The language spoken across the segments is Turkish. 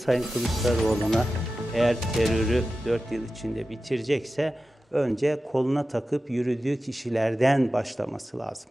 Sayın Kılıçdaroğlu'na eğer terörü 4 yıl içinde bitirecekse önce koluna takıp yürüdüğü kişilerden başlaması lazım.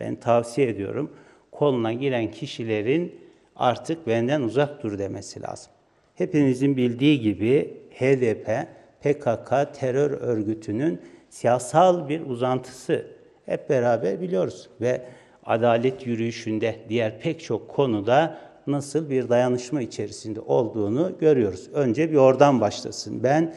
Ben tavsiye ediyorum. Koluna giren kişilerin artık benden uzak dur demesi lazım. Hepinizin bildiği gibi HDP, PKK terör örgütünün siyasal bir uzantısı. Hep beraber biliyoruz ve adalet yürüyüşünde diğer pek çok konuda nasıl bir dayanışma içerisinde olduğunu görüyoruz. Önce bir oradan başlasın. Ben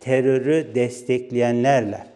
terörü destekleyenlerle,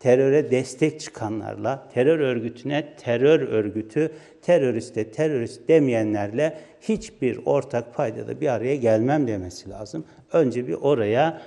teröre destek çıkanlarla, terör örgütüne terör örgütü, teröriste terörist demeyenlerle hiçbir ortak paydada bir araya gelmem demesi lazım. Önce bir oraya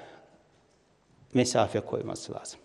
mesafe koyması lazım.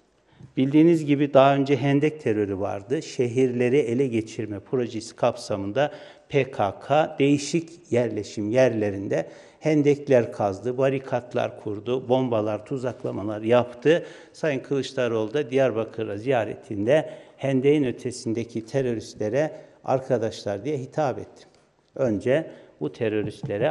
Bildiğiniz gibi daha önce hendek terörü vardı. Şehirleri ele geçirme projesi kapsamında PKK değişik yerleşim yerlerinde hendekler kazdı, barikatlar kurdu, bombalar, tuzaklamalar yaptı. Sayın Kılıçdaroğlu da Diyarbakır'a ziyaretinde hendeğin ötesindeki teröristlere arkadaşlar diye hitap etti. Önce bu teröristlere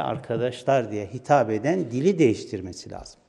arkadaşlar diye hitap eden dili değiştirmesi lazım.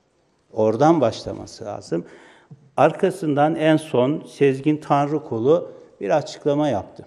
Oradan başlaması lazım. Arkasından en son Sezgin Tanrıkulu bir açıklama yaptı.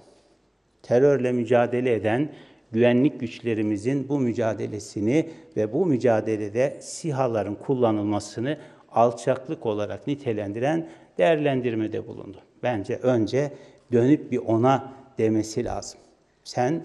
Terörle mücadele eden güvenlik güçlerimizin bu mücadelesini ve bu mücadelede SİHA'ların kullanılmasını alçaklık olarak nitelendiren değerlendirmede bulundu. Bence önce dönüp bir ona demesi lazım. Sen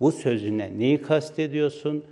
bu sözüne neyi kastediyorsun?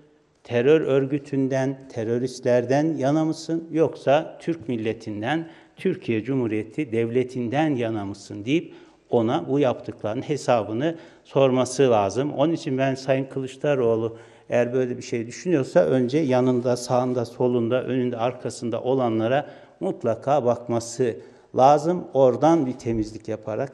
Terör örgütünden, teröristlerden yana mısın yoksa Türk milletinden, Türkiye Cumhuriyeti devletinden yana mısın deyip ona bu yaptıklarının hesabını sorması lazım. Onun için ben Sayın Kılıçdaroğlu eğer böyle bir şey düşünüyorsa önce yanında, sağında, solunda, önünde, arkasında olanlara mutlaka bakması lazım. Oradan bir temizlik yaparak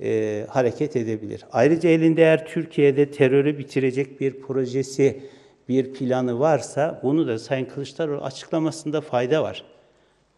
e, hareket edebilir. Ayrıca elinde eğer Türkiye'de terörü bitirecek bir projesi, bir planı varsa bunu da Sayın Kılıçdaroğlu açıklamasında fayda var.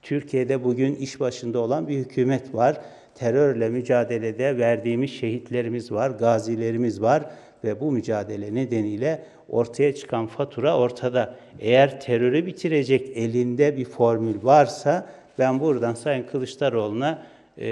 Türkiye'de bugün iş başında olan bir hükümet var. Terörle mücadelede verdiğimiz şehitlerimiz var, gazilerimiz var ve bu mücadele nedeniyle ortaya çıkan fatura ortada. Eğer terörü bitirecek elinde bir formül varsa ben buradan Sayın Kılıçdaroğlu'na e,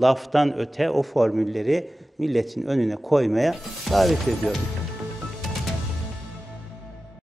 laftan öte o formülleri milletin önüne koymaya davet ediyorum.